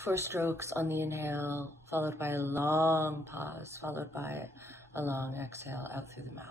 Four strokes on the inhale, followed by a long pause, followed by a long exhale out through the mouth.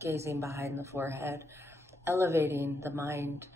Gazing behind the forehead, elevating the mind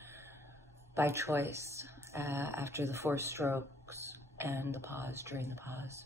by choice uh, after the four strokes and the pause during the pause.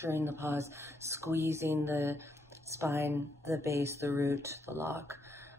During the pause, squeezing the spine, the base, the root, the lock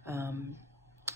um,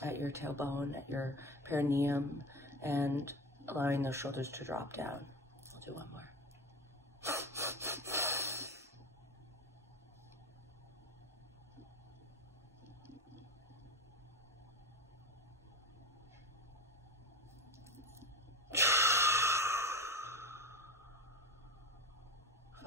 at your tailbone, at your perineum, and allowing those shoulders to drop down. I'll do one more.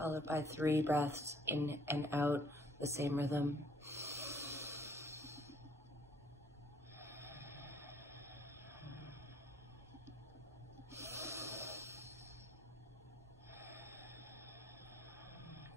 Followed by three breaths in and out, the same rhythm.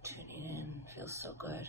Tuning in feels so good.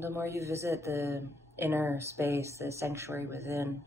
The more you visit the inner space, the sanctuary within,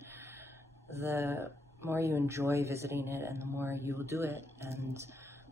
the more you enjoy visiting it and the more you will do it and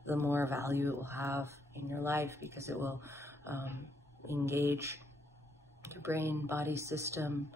the more value it will have in your life because it will um, engage your brain, body system,